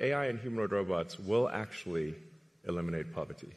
AI and humanoid robots will actually eliminate poverty.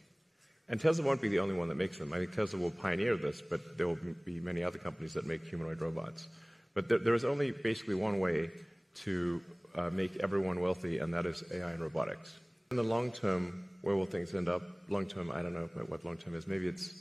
And Tesla won't be the only one that makes them. I think Tesla will pioneer this, but there will be many other companies that make humanoid robots. But there, there is only basically one way to uh, make everyone wealthy, and that is AI and robotics. In the long term, where will things end up? Long term, I don't know what long term is. Maybe it's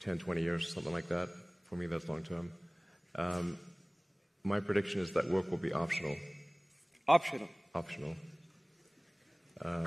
10, 20 years, something like that. For me, that's long term. Um, my prediction is that work will be optional. Optional. Optional. Um,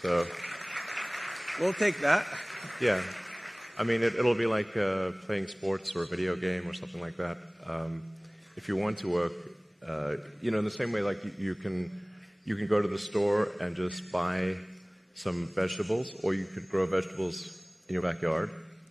so. We'll take that. Yeah. I mean, it, will be like uh, playing sports or a video game or something like that. Um, if you want to work, uh, you know, in the same way, like you, you, can, you can go to the store and just buy some vegetables, or you could grow vegetables in your backyard.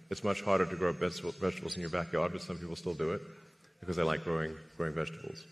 It's much harder to grow vegetables in your backyard, but some people still do it because they like growing, growing vegetables.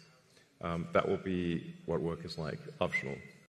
Um, that will be what work is like, optional.